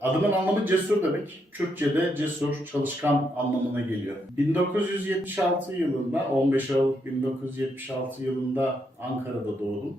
Adımın anlamı cesur demek. Kürtçe'de cesur, çalışkan anlamına geliyor. 1976 yılında, 15 Aralık 1976 yılında Ankara'da doğdum.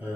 Ee,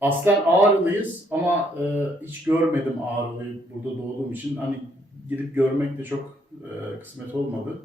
aslen Ağrılıyız ama e, hiç görmedim Ağrı'yı burada doğduğum için. Hani gidip görmek de çok e, kısmet olmadı.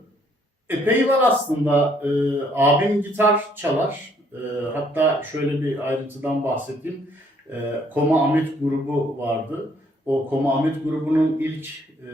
Epey var aslında. Ee, abim gitar çalar. Ee, hatta şöyle bir ayrıntıdan bahsedeyim. Ee, Koma Ahmet grubu vardı. O Koma Ahmet grubunun ilk e,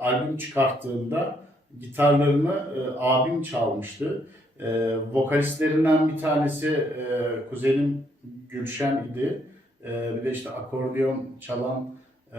albüm çıkarttığında gitarlarını e, abim çalmıştı. E, vokalistlerinden bir tanesi e, kuzenim Gülşen idi. E, bir de işte akordeon çalan e,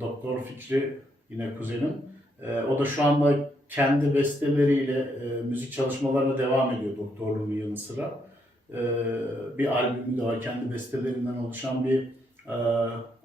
Doktor Fikri yine kuzenim. E, o da şu anda kendi besteleriyle e, müzik çalışmalarına devam ediyor doktorluğunun yanı sıra. E, bir albümü var. Kendi bestelerinden oluşan bir e,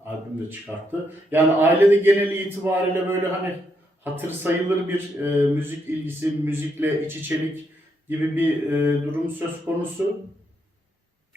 albüm de çıkarttı. Yani ailede genel itibariyle böyle hani hatır sayılır bir e, müzik ilgisi, müzikle iç içelik gibi bir e, durum söz konusu.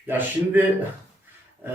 Ya şimdi e,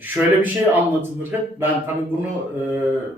şöyle bir şey anlatılır hep. Ben tabii bunu e,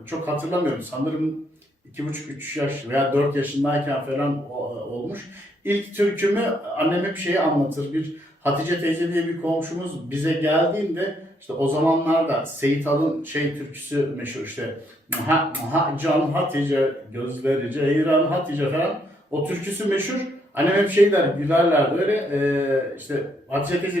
çok hatırlamıyorum. Sanırım iki buçuk üç yaş veya dört yaşındayken falan olmuş. İlk türkümü annem hep şeyi anlatır. Bir Hatice teyze diye bir komşumuz bize geldiğinde işte o zamanlarda Seyit Alın şey türküsü meşhur işte Muha, muha can Hatice gözleri ceyran Hatice falan o türküsü meşhur. Annem hep şey der gülerlerdi öyle e, işte Hatice teyze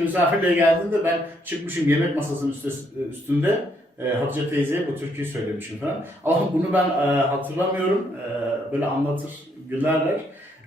misafirliğe geldiğinde ben çıkmışım yemek masasının üstünde e, Hatice teyzeye bu türküyü söylemişim falan. Ama bunu ben e, hatırlamıyorum. E, böyle anlatır gülerler.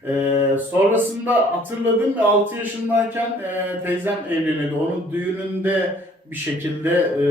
E, sonrasında hatırladım ve 6 yaşındayken e, teyzem evlenildi. Onun düğününde bir şekilde e,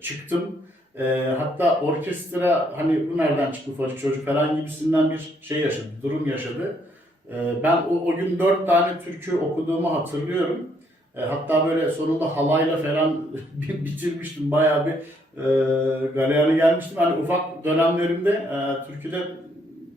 çıktım. E, hatta orkestra hani bu nereden çıktı ufacık çocuk falan gibisinden bir şey yaşadı, durum yaşadı. E, ben o, o gün dört tane türkü okuduğumu hatırlıyorum. E, hatta böyle sonunda halayla falan bitirmiştim. Bayağı bir e, galeyana gelmiştim. Hani ufak dönemlerimde e, türküde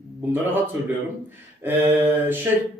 bunları hatırlıyorum. E, şey,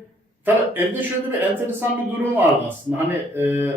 evde şöyle bir enteresan bir durum vardı aslında. Hani e,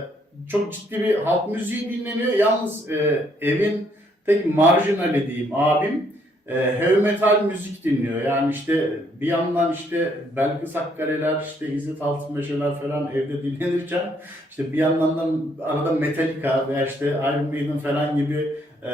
çok ciddi bir halk müziği dinleniyor. Yalnız e, evin tek marjinali diyeyim abim e, heavy metal müzik dinliyor. Yani işte bir yandan işte Belkıs Hakkareler, işte İzzet Altınmeşeler falan evde dinlenirken işte bir yandan da arada Metallica veya işte Iron Maiden falan gibi e,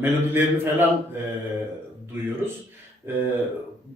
melodilerini falan e, duyuyoruz. E,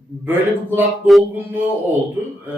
böyle bir kulak dolgunluğu oldu. E,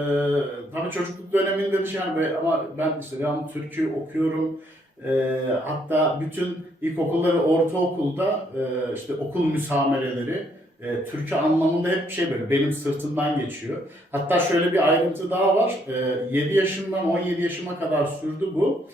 tabii çocukluk döneminde de şey yani ama ben işte devamlı türkü okuyorum. E, hatta bütün ilkokulda ve ortaokulda e, işte okul müsamereleri e, türkü anlamında hep şey böyle benim sırtımdan geçiyor. Hatta şöyle bir ayrıntı daha var. E, 7 yaşımdan 17 yaşıma kadar sürdü bu.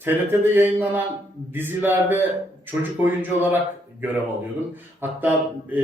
TRT'de yayınlanan dizilerde çocuk oyuncu olarak görev alıyordum. Hatta e,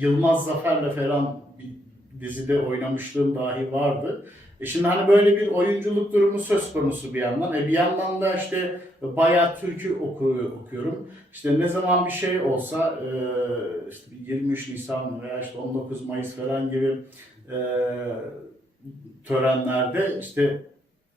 Yılmaz Zafer'le falan bir dizide oynamışlığım dahi vardı. E şimdi hani böyle bir oyunculuk durumu söz konusu bir yandan. E bir yandan da işte bayağı türkü oku, okuyorum. İşte ne zaman bir şey olsa e, işte 23 Nisan veya işte 19 Mayıs falan gibi e, törenlerde işte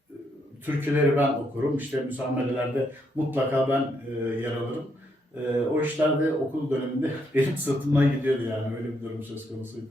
e, türküleri ben okurum. İşte müsamerelerde mutlaka ben e, yer alırım. E, o işlerde okul döneminde benim sırtımdan gidiyordu yani öyle bir durum söz konusuydu.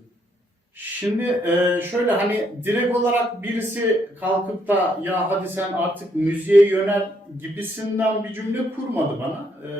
Şimdi e, şöyle hani direkt olarak birisi kalkıp da ya hadi sen artık müziğe yönel gibisinden bir cümle kurmadı bana. E,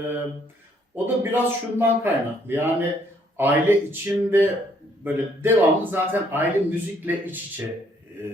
o da biraz şundan kaynaklı yani aile içinde böyle devamlı zaten aile müzikle iç içe e,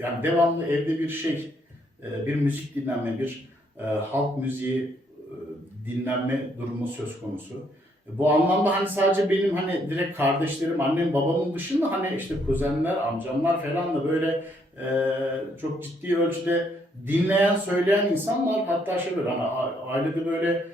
yani devamlı evde bir şey e, bir müzik dinlenme bir halk müziği dinlenme durumu söz konusu. Bu anlamda hani sadece benim hani direkt kardeşlerim, annem, babamın dışında hani işte kuzenler, amcamlar falan da böyle e, çok ciddi ölçüde dinleyen, söyleyen insan var. Hatta şey böyle hani ailede böyle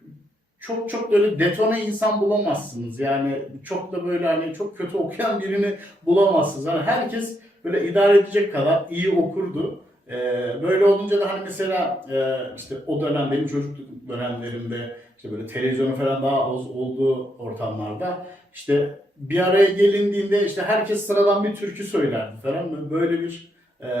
çok çok böyle detone insan bulamazsınız. Yani çok da böyle hani çok kötü okuyan birini bulamazsınız. Hani herkes böyle idare edecek kadar iyi okurdu. Ee, böyle olunca da hani mesela e, işte o dönem benim çocukluk dönemlerimde işte böyle televizyonun falan daha az olduğu ortamlarda işte bir araya gelindiğinde işte herkes sıradan bir türkü söylerdi falan böyle bir e,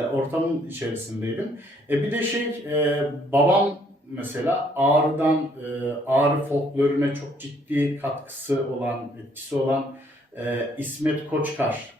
ortamın içerisindeydim. E bir de şey e, babam mesela Ağrı'dan e, Ağrı folklorüne çok ciddi katkısı olan, etkisi olan e, İsmet Koçkar,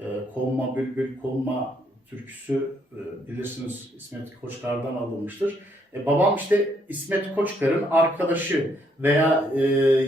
e, Kovma Bülbül Kovma türküsü e, bilirsiniz İsmet Koçkar'dan alınmıştır. E, babam işte İsmet Koçkar'ın arkadaşı veya e,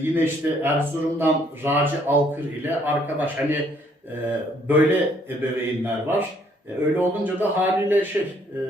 yine işte Erzurum'dan Raci Alkır ile arkadaş. Hani e, böyle ebeveynler var. E, öyle olunca da haliyle şey e,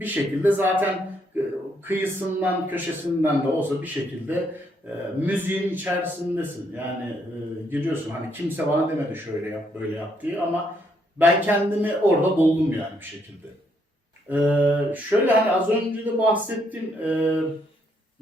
bir şekilde zaten e, kıyısından köşesinden de olsa bir şekilde e, müziğin içerisindesin. Yani e, giriyorsun hani kimse bana demedi şöyle yap böyle yap diye ama ben kendimi orada buldum yani bir şekilde. Ee, şöyle hani az önce de bahsettiğim e,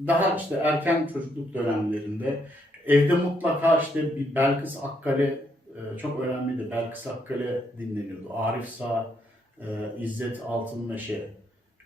daha işte erken çocukluk dönemlerinde evde mutlaka işte bir Belkıs Akkale e, çok önemliydi. Belkıs Akkale dinleniyordu. Arif Sağ, e, İzzet Altınmeşe,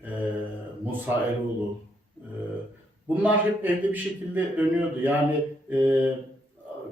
e, Musa Eroğlu. E, bunlar hep evde bir şekilde dönüyordu. Yani e,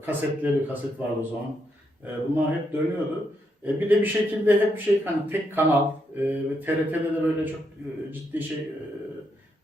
kasetleri, kaset vardı o zaman. E, bunlar hep dönüyordu. E, bir de bir şekilde hep şey hani tek kanal e, ve TRT'de de böyle çok e, ciddi şey e,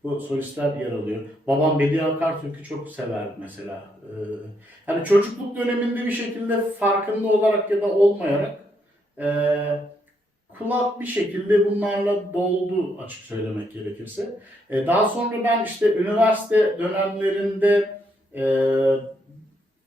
bu solistler yer alıyor. Babam Bediye Akartürk'ü çok severdi mesela. E, hani çocukluk döneminde bir şekilde farkında olarak ya da olmayarak e, kulak bir şekilde bunlarla doldu açık söylemek gerekirse. E, daha sonra ben işte üniversite dönemlerinde e,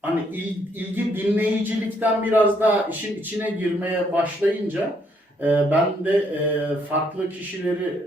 hani il- ilgi dinleyicilikten biraz daha işin içine girmeye başlayınca e, ben de e, farklı kişileri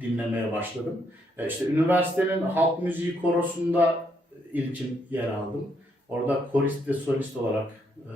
dinlemeye başladım. E, işte üniversitenin halk müziği korosunda ilkin yer aldım. Orada korist ve solist olarak e,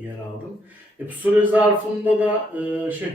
yer aldım. E, bu süre zarfında da şey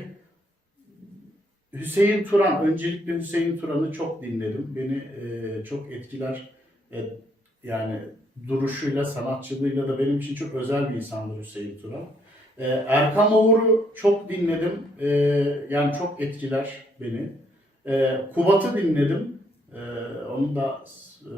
Hüseyin Turan, öncelikle Hüseyin Turan'ı çok dinledim. Beni çok etkiler. Yani duruşuyla, sanatçılığıyla da benim için çok özel bir insandır Hüseyin Turan. E, Erkan Oğur'u çok dinledim. E, yani çok etkiler beni. E, Kubat'ı dinledim. E, onu da e,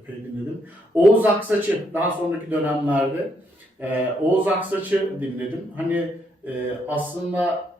epey dinledim. Oğuz Aksaç'ı daha sonraki dönemlerde e, Oğuz Aksaç'ı dinledim. Hani e, aslında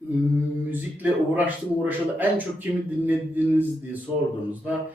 müzikle uğraştım uğraşalı en çok kimi dinlediniz diye sorduğunuzda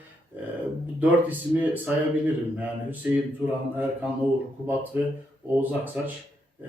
dört ismi sayabilirim. Yani Hüseyin Turan, Erkan Oğur, Kubat ve Oğuz Aksaç e,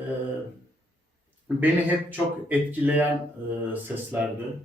beni hep çok etkileyen e, seslerdi.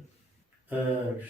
E,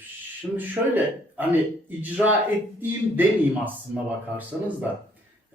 şimdi şöyle hani icra ettiğim demeyeyim aslında bakarsanız da.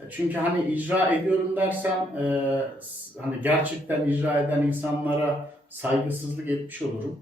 Çünkü hani icra ediyorum dersem e, hani gerçekten icra eden insanlara saygısızlık etmiş olurum.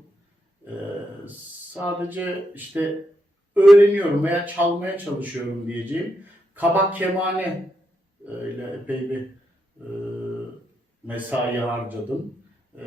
Sadece işte öğreniyorum veya çalmaya çalışıyorum diyeceğim. Kabak kemane e, ile epey bir e, mesai harcadım. E,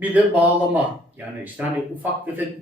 bir de bağlama. Yani işte hani ufak tefek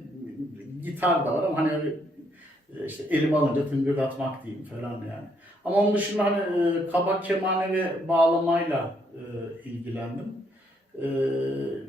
gitar da var ama hani e, işte elim alınca tıngırdatmak diyeyim falan yani. Ama onun dışında hani e, kabak kemane ve bağlamayla e, ilgilendim. E,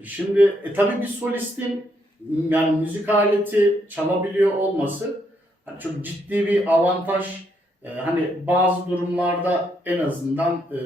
şimdi e, tabii bir solistin yani müzik aleti çalabiliyor olması hani çok ciddi bir avantaj. E, hani bazı durumlarda en azından e,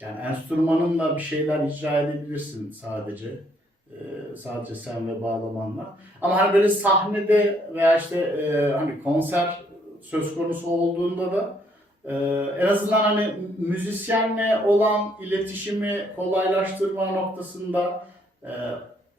yani enstrümanınla bir şeyler icra edebilirsin sadece. E, sadece sen ve bağlamanla. Ama hani böyle sahnede veya işte e, hani konser söz konusu olduğunda da e, en azından hani müzisyenle olan iletişimi kolaylaştırma noktasında e,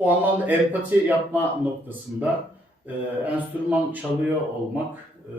o anlamda empati yapma noktasında e, enstrüman çalıyor olmak e,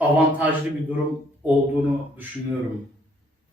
avantajlı bir durum olduğunu düşünüyorum.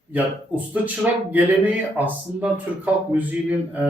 Ya usta çırak geleneği aslında Türk halk müziğinin e,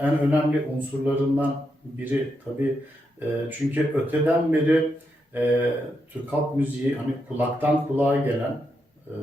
en önemli unsurlarından biri tabii. E, çünkü öteden beri e, Türk halk müziği hani kulaktan kulağa gelen e,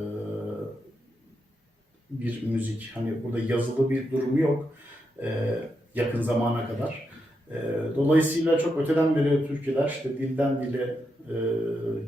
bir müzik. Hani burada yazılı bir durumu yok yakın zamana kadar. E, dolayısıyla çok öteden beri türküler işte dilden dile e,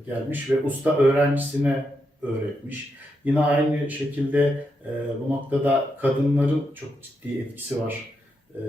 gelmiş ve usta öğrencisine öğretmiş. Yine aynı şekilde e, bu noktada kadınların çok ciddi etkisi var e,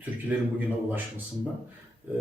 türkülerin bugüne ulaşmasında. E,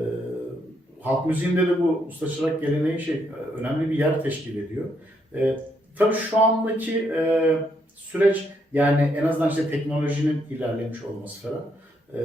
halk müziğinde de bu usta çırak geleneği şey önemli bir yer teşkil ediyor. E, tabii şu andaki e, süreç yani en azından işte teknolojinin ilerlemiş olması falan. e,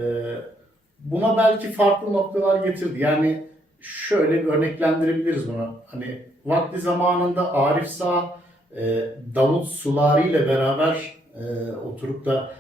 buna belki farklı noktalar getirdi. Yani şöyle bir örneklendirebiliriz bunu. Hani vakti zamanında Arif Sağ e, Davut Sulari ile beraber e, oturup da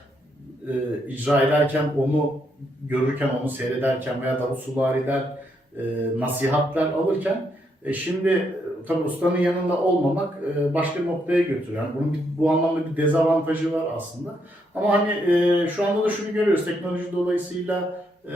e, icra ederken onu görürken, onu seyrederken veya Davut Sulari'den e, nasihatler alırken şimdi tabii ustanın yanında olmamak e, başka bir noktaya götürüyor. Yani bunun bir, bu anlamda bir dezavantajı var aslında. Ama hani e, şu anda da şunu görüyoruz. Teknoloji dolayısıyla e,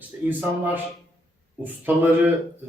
işte insanlar ustaları e,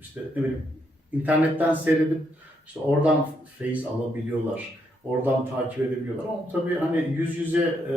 işte ne bileyim internetten seyredip işte oradan feyiz alabiliyorlar. Oradan takip edebiliyorlar. Ama tabii hani yüz yüze e,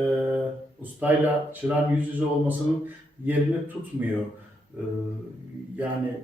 ustayla çırağın yüz yüze olmasının yerini tutmuyor. E, yani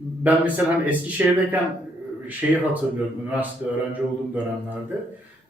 ben mesela hani Eskişehir'deyken e, şeyi hatırlıyorum. Üniversite öğrenci olduğum dönemlerde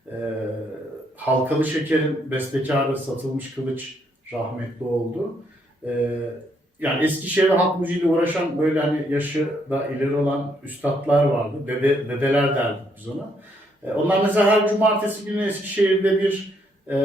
e, Halkalı Şeker'in bestekarı Satılmış Kılıç rahmetli oldu. E, yani Eskişehir'de halk müziğiyle uğraşan böyle hani yaşı da ileri olan üstadlar vardı. Dede, dedeler derdik biz ona. E, onlar mesela her cumartesi günü Eskişehir'de bir e,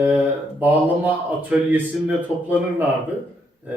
bağlama atölyesinde toplanırlardı. E,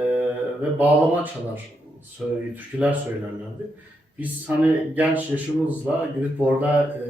ve bağlama çalar, türküler söylerlerdi. Biz hani genç yaşımızla gidip orada e,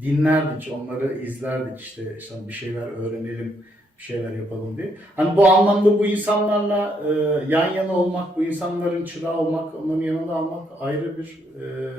dinlerdik, onları izlerdik işte, işte bir şeyler öğrenelim, bir şeyler yapalım diye. Hani bu anlamda bu insanlarla e, yan yana olmak, bu insanların çırağı olmak, onların yanında almak ayrı bir e,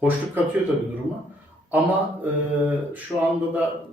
hoşluk katıyor tabii duruma. Ama e, şu anda da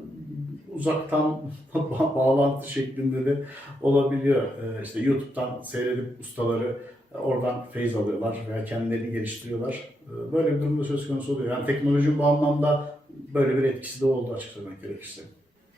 uzaktan bağlantı şeklinde de olabiliyor. E, işte YouTube'dan seyredip ustaları oradan feyiz alıyorlar veya kendilerini geliştiriyorlar. E, böyle bir durumda söz konusu oluyor. Yani teknolojinin bu anlamda böyle bir etkisi de oldu açık gerekirse.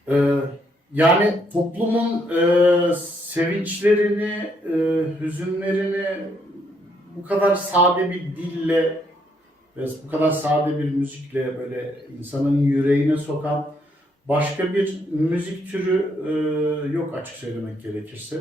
E, yani toplumun e, sevinçlerini, e, hüzünlerini bu kadar sade bir dille ve bu kadar sade bir müzikle böyle insanın yüreğine sokan başka bir müzik türü e, yok açık söylemek gerekirse.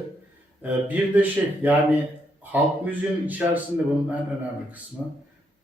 E, bir de şey yani halk müziğin içerisinde bunun en önemli kısmı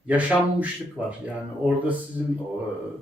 yaşanmışlık var. Yani orada sizin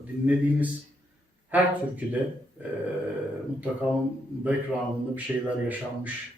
dinlediğiniz her türküde e, mutlaka background'ında bir şeyler yaşanmış.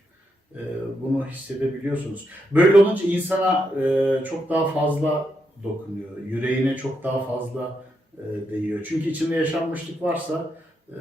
E, bunu hissedebiliyorsunuz. Böyle olunca insana e, çok daha fazla dokunuyor. Yüreğine çok daha fazla e, değiyor. Çünkü içinde yaşanmışlık varsa e,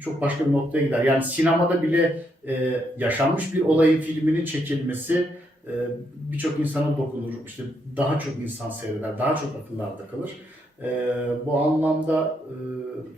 çok başka bir noktaya gider. Yani sinemada bile e, yaşanmış bir olayın filminin çekilmesi e, birçok insana dokunur. İşte daha çok insan seyreder, daha çok akıllarda kalır. E, bu anlamda e,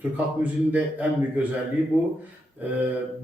Türk halk müziğinde en büyük özelliği bu. E,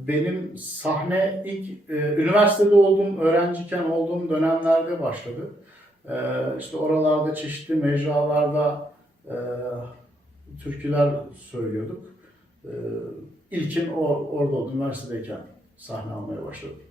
benim sahne ilk e, üniversitede olduğum, öğrenciyken olduğum dönemlerde başladı. E, işte oralarda çeşitli mecralarda e, türküler söylüyorduk. E, ilkin o, orada oldum, üniversitedeyken sahne almaya başladım.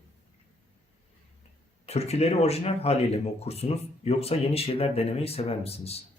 Türküleri orijinal haliyle mi okursunuz yoksa yeni şeyler denemeyi sever misiniz?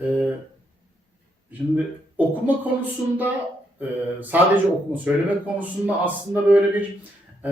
Ee, şimdi okuma konusunda e, sadece okuma, söyleme konusunda aslında böyle bir e,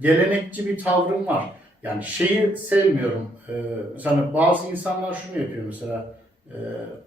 gelenekçi bir tavrım var. Yani şeyi sevmiyorum. E, mesela bazı insanlar şunu yapıyor mesela e,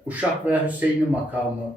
Uşak veya Hüseyin'i makamı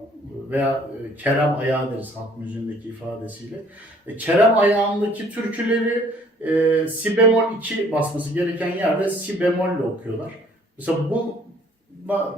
veya e, Kerem ayağı deriz halk müziğindeki ifadesiyle. E, Kerem ayağındaki türküleri e, si bemol 2 basması gereken yerde si bemolle okuyorlar. Mesela bu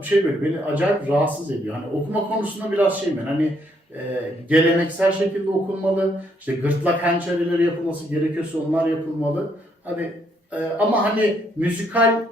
şey böyle beni acayip rahatsız ediyor. Hani okuma konusunda biraz şey ben hani e, geleneksel şekilde okunmalı. İşte gırtlak hançerleri yapılması gerekiyorsa onlar yapılmalı. Hani e, ama hani müzikal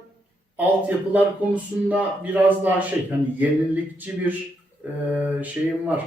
altyapılar konusunda biraz daha şey hani yenilikçi bir e, şeyim var.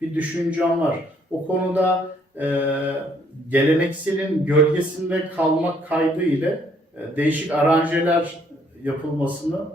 Bir düşüncem var. O konuda e, gelenekselin gölgesinde kalmak kaydı ile e, değişik aranjeler yapılmasını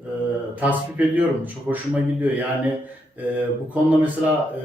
e, tasvip ediyorum. Çok hoşuma gidiyor. Yani e, bu konuda mesela e,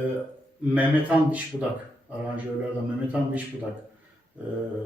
Mehmet Han Dişbudak, aranjörlerden Mehmet Han Dişbudak e,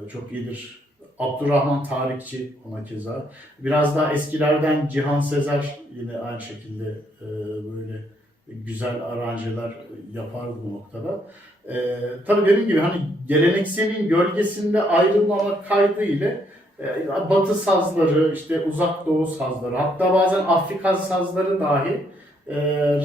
çok iyidir. Abdurrahman Tarikçi ona keza. Biraz daha eskilerden Cihan Sezer yine aynı şekilde e, böyle güzel aranjeler yapardı bu noktada. E, tabii dediğim gibi hani gelenekselin gölgesinde ayrılmamak kaydı ile e, Batı sazları, işte uzak doğu sazları, hatta bazen Afrika sazları dahi e,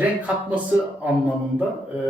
renk katması anlamında e,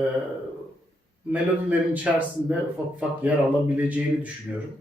melodilerin içerisinde ufak ufak yer alabileceğini düşünüyorum.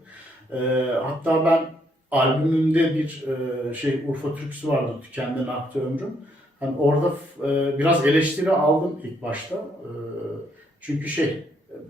Ee, hatta ben albümümde bir e, şey Urfa türküsü vardı Tükenden Aktı Ömrüm. Hani orada e, biraz eleştiri aldım ilk başta. E, çünkü şey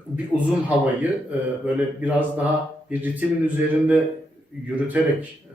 bir uzun havayı e, böyle biraz daha bir ritmin üzerinde yürüterek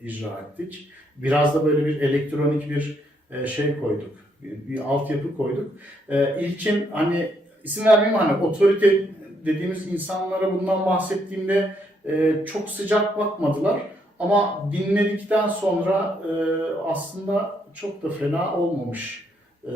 e, icra ettik. Biraz da böyle bir elektronik bir e, şey koyduk. Bir, bir altyapı koyduk. E, İlkin hani isim vermeyeyim hani otorite dediğimiz insanlara bundan bahsettiğimde e, çok sıcak bakmadılar. Ama dinledikten sonra e, aslında çok da fena olmamış e,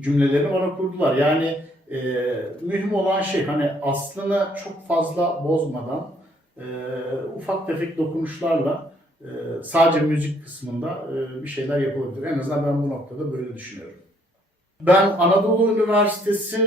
cümlelerini bana kurdular. Yani e, mühim olan şey hani aslını çok fazla bozmadan e, ufak tefek dokunuşlarla sadece müzik kısmında bir şeyler yapılabilir. En azından ben bu noktada böyle düşünüyorum. Ben Anadolu Üniversitesi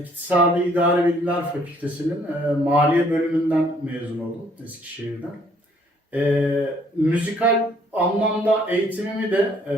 İktisadi İdare Bilimler Fakültesi'nin Maliye bölümünden mezun oldum Eskişehir'den. E, müzikal anlamda eğitimimi de e,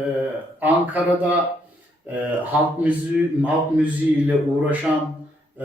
Ankara'da e, halk müziği halk müziği ile uğraşan e,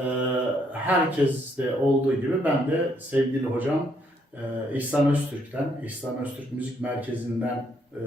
herkes de olduğu gibi ben de sevgili hocam e, İhsan Öztürk'ten, İhsan Öztürk Müzik Merkezi'nden e,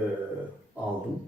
aldım.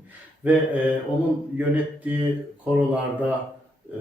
Ve e, onun yönettiği korolarda e,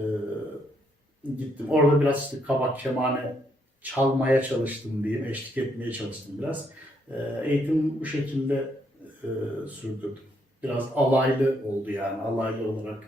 gittim. Orada biraz işte kabak kemane çalmaya çalıştım diyeyim, eşlik etmeye çalıştım biraz. E, eğitim bu şekilde e, sürdürdüm. Biraz alaylı oldu yani, alaylı olarak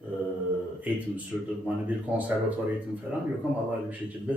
e, eğitimi sürdürdüm. Hani bir konservatuvar eğitimi falan yok ama alaylı bir şekilde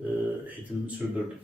e, eğitimimi sürdürdüm.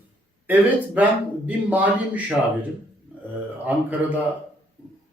Evet ben bir mali müşavirim. E, Ankara'da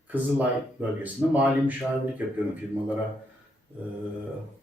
Kızılay bölgesinde mali müşavirlik yapıyorum firmalara. E,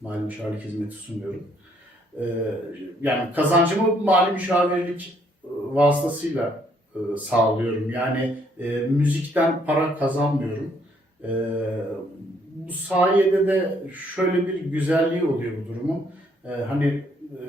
mali müşavirlik hizmeti sunuyorum. E, yani kazancımı mali müşavirlik e, vasıtasıyla e, sağlıyorum. Yani e, müzikten para kazanmıyorum. E, bu sayede de şöyle bir güzelliği oluyor bu durumun. E, hani e,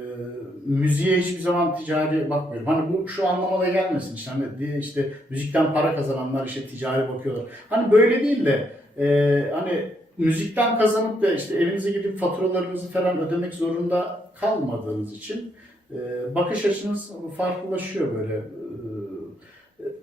müziğe hiçbir zaman ticari bakmıyorum. Hani bu şu anlamına gelmesin işte hani diye işte müzikten para kazananlar işte ticari bakıyorlar. Hani böyle değil de e, hani müzikten kazanıp da işte evinize gidip faturalarınızı falan ödemek zorunda kalmadığınız için e, bakış açınız farklılaşıyor böyle.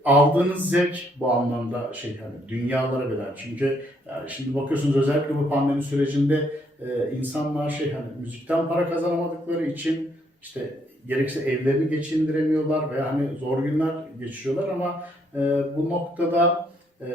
E, aldığınız zevk bu anlamda şey hani dünyalara bedel. Çünkü yani şimdi bakıyorsunuz özellikle bu pandemi sürecinde e, insanlar şey hani müzikten para kazanamadıkları için işte gerekse evlerini geçindiremiyorlar veya hani zor günler geçiriyorlar ama e, bu noktada e,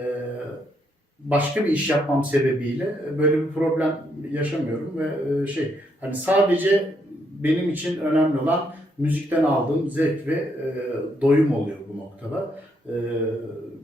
başka bir iş yapmam sebebiyle böyle bir problem yaşamıyorum ve e, şey hani sadece benim için önemli olan müzikten aldığım zevk ve e, doyum oluyor bu noktada. E,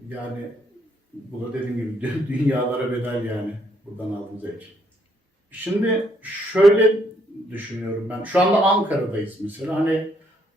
yani bu da dediğim gibi dü- dünyalara bedel yani buradan aldığım zevk. Şimdi şöyle düşünüyorum ben. Şu anda Ankara'dayız mesela. Hani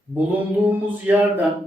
bulunduğumuz yerden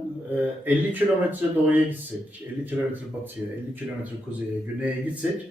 e, 50 kilometre doğuya gitsek, 50 kilometre batıya, 50 kilometre kuzeye, güneye gitsek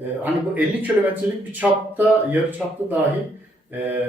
e, hani bu 50 kilometrelik bir çapta, yarı çapta dahi e,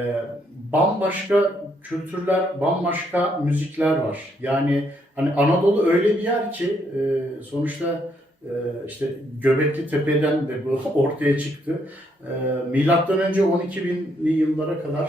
bambaşka kültürler, bambaşka müzikler var. Yani hani Anadolu öyle bir yer ki e, sonuçta e, işte Göbekli Tepe'den de bu ortaya çıktı. E, Milattan önce 12 binli yıllara kadar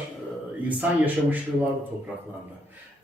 e, insan yaşamışlığı var bu topraklarda.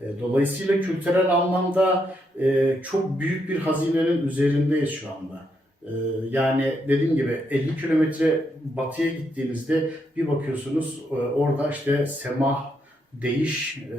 E, Dolayısıyla kültürel anlamda e, çok büyük bir hazinenin üzerindeyiz şu anda. E, Yani dediğim gibi 50 kilometre batıya gittiğinizde bir bakıyorsunuz e, orada işte semah, değiş e,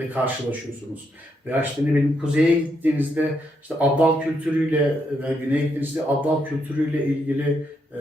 ile karşılaşıyorsunuz. Veya işte ne bileyim kuzeye gittiğinizde işte abdal kültürüyle ve güneye gittiğinizde abdal kültürüyle ilgili e,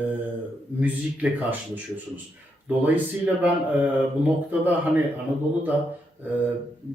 müzikle karşılaşıyorsunuz. Dolayısıyla ben e, bu noktada hani Anadolu'da e,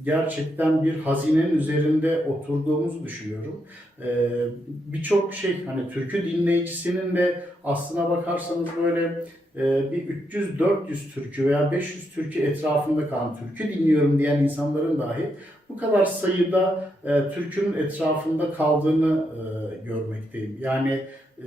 gerçekten bir hazinenin üzerinde oturduğumuzu düşünüyorum. E, Birçok şey hani türkü dinleyicisinin de aslına bakarsanız böyle bir 300-400 türkü veya 500 türkü etrafında kalan türkü dinliyorum diyen insanların dahi bu kadar sayıda e, türkünün etrafında kaldığını e, görmekteyim. Yani e,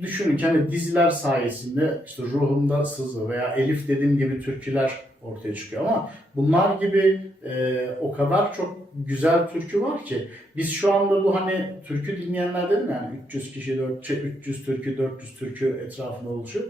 düşünün ki hani diziler sayesinde işte ruhumda sızı veya Elif dediğim gibi türküler ortaya çıkıyor ama bunlar gibi e, o kadar çok güzel türkü var ki biz şu anda bu hani türkü dinleyenler dedim yani 300 kişi 4, 300 türkü 400 türkü etrafında oluşuyor.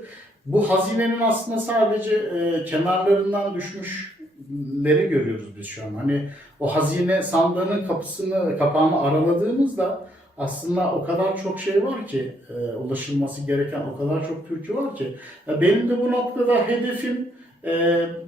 Bu hazinenin aslında sadece e, kenarlarından düşmüşleri görüyoruz biz şu an. Hani o hazine sandığının kapısını, kapağını araladığımızda aslında o kadar çok şey var ki e, ulaşılması gereken o kadar çok türkü var ki. Ya benim de bu noktada hedefim e,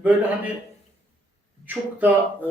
böyle hani çok da e,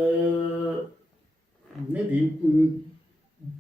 ne diyeyim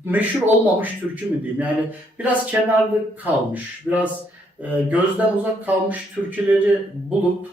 meşhur olmamış türkü mü diyeyim yani biraz kenarda kalmış biraz e, gözden uzak kalmış türküleri bulup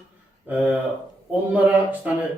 e, onlara işte hani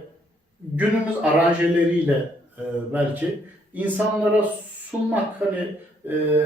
günümüz aranjeleriyle e, belki insanlara sunmak hani e,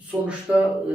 sonuçta e,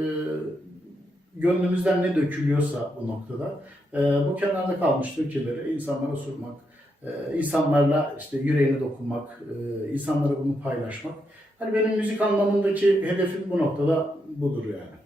gönlümüzden ne dökülüyorsa bu noktada e, bu kenarda kalmış türküleri insanlara sunmak, e, insanlarla işte yüreğine dokunmak, e, insanlara bunu paylaşmak. Hani benim müzik anlamındaki hedefim bu noktada budur yani.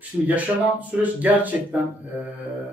Şimdi yaşanan süreç gerçekten e,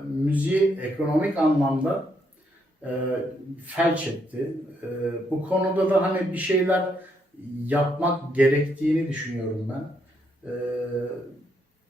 müziği ekonomik anlamda e, felç etti. E, bu konuda da hani bir şeyler yapmak gerektiğini düşünüyorum ben. E,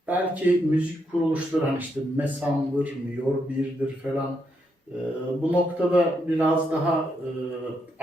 belki müzik kuruluşları hani işte Mesam'dır, Miyor Bir'dir falan e, bu noktada biraz daha e,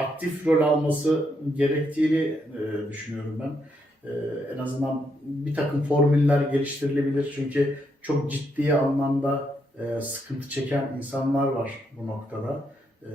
aktif rol alması gerektiğini e, düşünüyorum ben. E, en azından bir takım formüller geliştirilebilir çünkü çok ciddi anlamda e, sıkıntı çeken insanlar var bu noktada. E,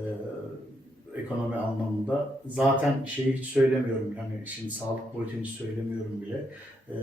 ekonomi anlamında. Zaten şeyi hiç söylemiyorum yani şimdi sağlık boyutunu söylemiyorum bile. E,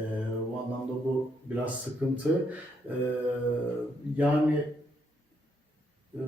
bu anlamda bu biraz sıkıntı. E, yani e,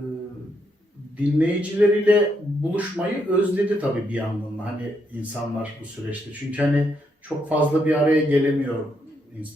dinleyicileriyle buluşmayı özledi tabii bir yandan hani insanlar bu süreçte. Çünkü hani çok fazla bir araya gelemiyor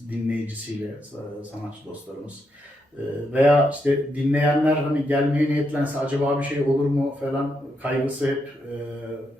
dinleyicisiyle sanatçı dostlarımız. E, Veya işte dinleyenler hani gelmeye niyetlense acaba bir şey olur mu falan kaygısı hep e,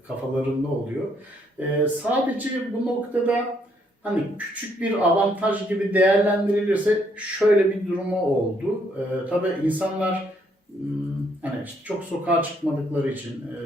kafalarında oluyor. E, Sadece bu noktada hani küçük bir avantaj gibi değerlendirilirse şöyle bir durumu oldu. E, tabii insanlar hmm, hani çok sokağa çıkmadıkları için e,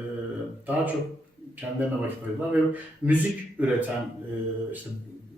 daha çok kendilerine vakit ayırıyorlar ve müzik üreten e, işte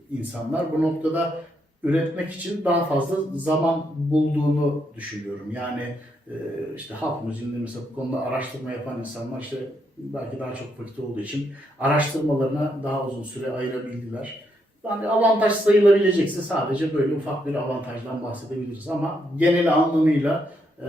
insanlar bu noktada üretmek için daha fazla zaman bulduğunu düşünüyorum. Yani e, işte halk müziğinde mesela bu konuda araştırma yapan insanlar işte belki daha çok vakit olduğu için araştırmalarına daha uzun süre ayırabildiler. Yani avantaj sayılabilecekse sadece böyle ufak bir avantajdan bahsedebiliriz ama genel anlamıyla e,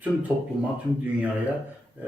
tüm topluma, tüm dünyaya e,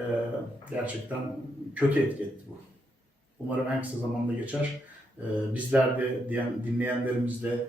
gerçekten kötü etki etti bu. Umarım en kısa zamanda geçer. E, bizler de, dinleyenlerimiz de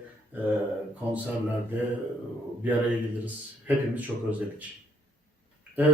konserlerde bir araya geliriz. Hepimiz çok özledik. E,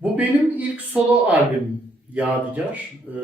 bu benim ilk solo albüm Yadigar. E,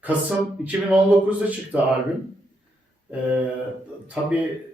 Kasım 2019'da çıktı albüm. Tabii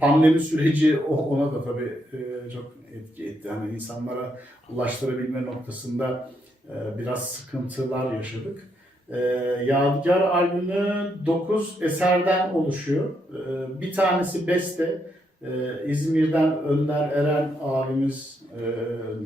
pandemi süreci ona da tabii e, çok etki etti. Yani insanlara ulaştırabilme noktasında e, biraz sıkıntılar yaşadık. E, Yadigar albümü 9 eserden oluşuyor. E, bir tanesi beste. E, İzmir'den Önder Eren abimiz e,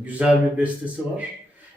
güzel bir bestesi var.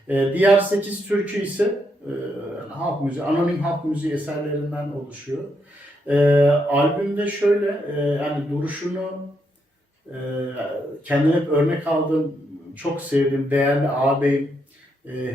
Diğer 8 türkü ise e, halk müziği, anonim halk müziği eserlerinden oluşuyor. Albümde şöyle e, yani duruşunu e, kendime hep örnek aldığım, çok sevdiğim değerli ağabeyim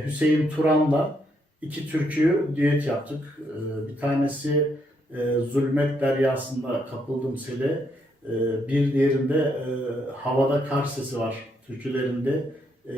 Hüseyin Turan'la iki türküyü düet yaptık. E, bir tanesi e, Zulmet Deryası'nda Kapıldım Sele, e, bir diğerinde e, Havada Kar Sesi var türkülerinde e,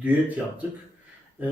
düet yaptık. E,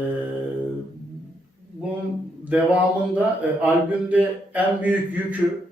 bunun devamında e, albümde en büyük yükü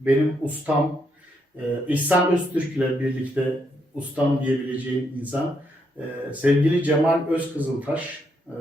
benim ustam e, İhsan Öztürk ile birlikte ustam diyebileceğim insan sevgili Cemal Özkızıltaş e,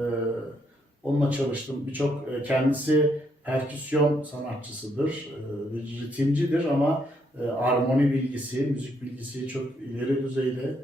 onunla çalıştım. Birçok e, kendisi perküsyon sanatçısıdır, e, ritimcidir ama e, armoni bilgisi, müzik bilgisi çok ileri düzeyde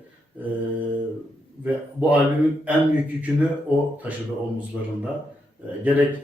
ve bu albümün en büyük yükünü o taşıdı omuzlarında. Gerek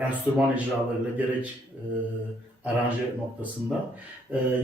enstrüman icralarıyla gerek aranje noktasında.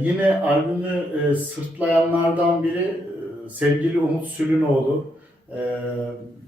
Yine albümü sırtlayanlardan biri sevgili Umut Sülünoğlu. E,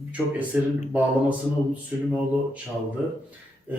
Birçok eserin bağlamasını Umut Sülünoğlu çaldı. E,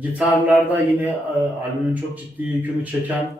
gitarlarda yine e, albümün çok ciddi yükünü çeken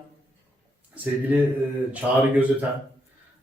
sevgili e, Çağrı Gözeten,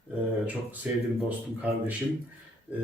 e, çok sevdiğim dostum, kardeşim. E,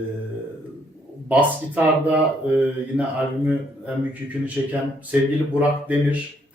bas gitarda e, yine albümü en büyük yükünü çeken sevgili Burak Demir.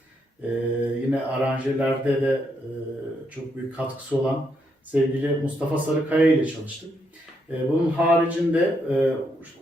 E, yine aranjelerde de e, çok büyük katkısı olan sevgili Mustafa Sarıkaya ile çalıştık. E, bunun haricinde e,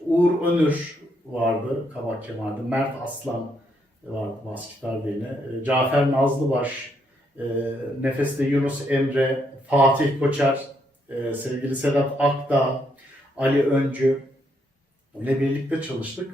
Uğur Önür vardı, Kabak Kemal'de. Mert Aslan vardı bas gitarda yine. E, Cafer Nazlıbaş, Nefes'te Yunus Emre, Fatih Koçer, sevgili Sedat Akdağ, Ali Öncü ile birlikte çalıştık.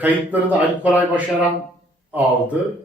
Kayıtları da Ali Koray Başaran aldı.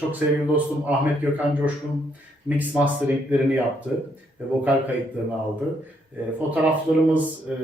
Çok sevgili dostum Ahmet Gökhan Coşkun mix masteringlerini yaptı. ve vokal kayıtlarını aldı. E, fotoğraflarımız e,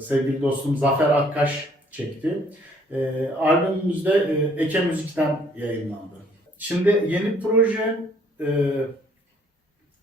sevgili dostum Zafer Akkaş çekti. E, albümümüzde e, Eke Müzik'ten yayınlandı. Şimdi yeni proje e,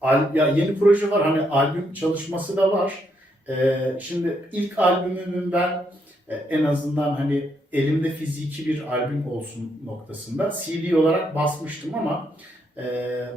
al, ya yeni proje var hani albüm çalışması da var. E, şimdi ilk albümümün ben e, en azından hani elimde fiziki bir albüm olsun noktasında CD olarak basmıştım ama e,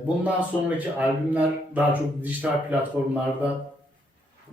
bundan sonraki albümler daha çok dijital platformlarda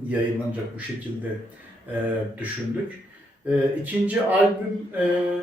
yayınlanacak bu şekilde e, düşündük. E, ikinci albüm e,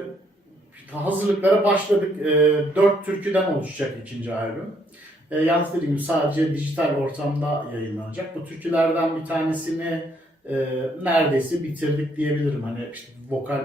hazırlıklara başladık. E, dört türküden oluşacak ikinci albüm. Yalnız dediğim gibi sadece dijital ortamda yayınlanacak. Bu türkülerden bir tanesini e, neredeyse bitirdik diyebilirim. Hani işte vokal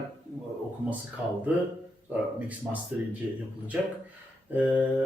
okuması kaldı. Sonra mix mastering'i yapılacak. E,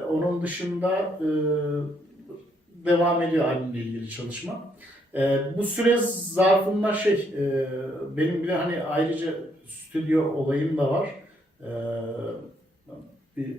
onun dışında e, devam ediyor albümle ilgili çalışma. E, bu süre zarfında şey, e, benim bir de hani ayrıca stüdyo olayım da var. E, bir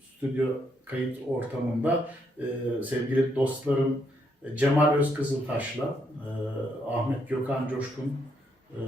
stüdyo kayıt ortamında e, sevgili dostlarım Cemal Özkızıltaş'la e, Ahmet Gökhan Coşkun, e,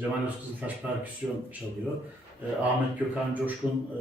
Cemal Özkızıltaş perküsyon çalıyor. E, Ahmet Gökhan Coşkun e,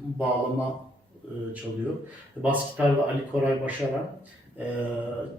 bağlama çalıyor. Bas gitarda Ali Koray Başaran. E,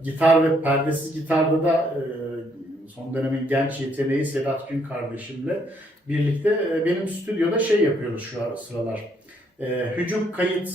gitar ve perdesiz gitarda da e, son dönemin genç yeteneği Sedat Gün kardeşimle birlikte e, benim stüdyoda şey yapıyoruz şu sıralar. E, hücum kayıt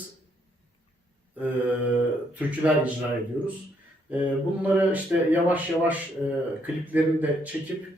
e, türküler icra ediyoruz. E, bunları işte yavaş yavaş e, kliplerini de çekip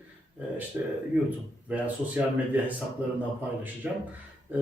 e, işte YouTube veya sosyal medya hesaplarında paylaşacağım. E,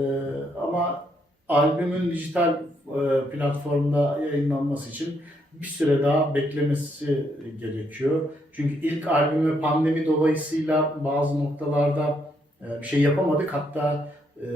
ama albümün dijital e, platformda yayınlanması için bir süre daha beklemesi gerekiyor. Çünkü ilk albümü pandemi dolayısıyla bazı noktalarda e, bir şey yapamadık. Hatta e,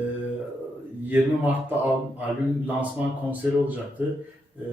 20 Mart'ta al- albüm lansman konseri olacaktı. E,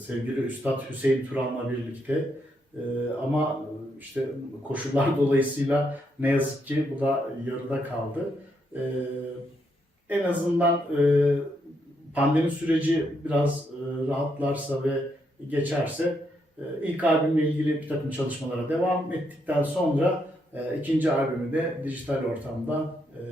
sevgili Üstad Hüseyin Turan'la birlikte. E, ama işte koşullar dolayısıyla ne yazık ki bu da yarıda kaldı. E, en azından e, pandemi süreci biraz e, rahatlarsa ve geçerse e, ilk albümle ilgili bir takım çalışmalara devam ettikten sonra e, ikinci albümü de dijital ortamda e,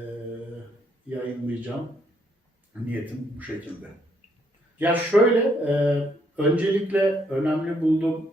yayınlayacağım. Niyetim bu şekilde. Ya şöyle, e, öncelikle önemli bulduğum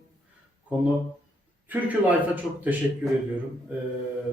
konu Türkü Life'a çok teşekkür ediyorum. E,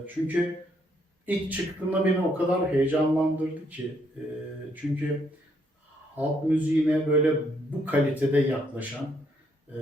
çünkü ilk çıktığında beni o kadar heyecanlandırdı ki. E, çünkü halk müziğine böyle bu kalitede yaklaşan e,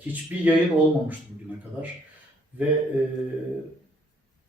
hiçbir yayın olmamıştı bugüne kadar. Ve e,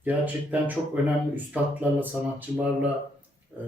gerçekten çok önemli üstadlarla, sanatçılarla e,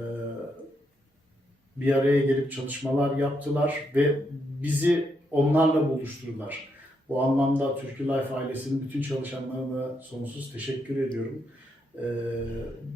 bir araya gelip çalışmalar yaptılar ve bizi onlarla buluşturdular. Bu anlamda Türkü Life ailesinin bütün çalışanlarına sonsuz teşekkür ediyorum. E,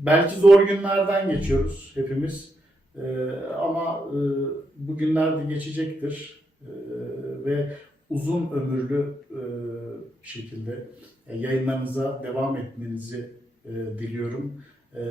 belki zor günlerden geçiyoruz hepimiz. E, ama e, bu günler de geçecektir. E, ve uzun ömürlü e, şekilde e, yayınlarınıza devam etmenizi e, diliyorum. E,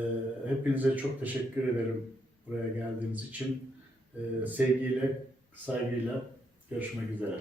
hepinize çok teşekkür ederim buraya geldiğiniz için. E, sevgiyle, saygıyla görüşmek üzere.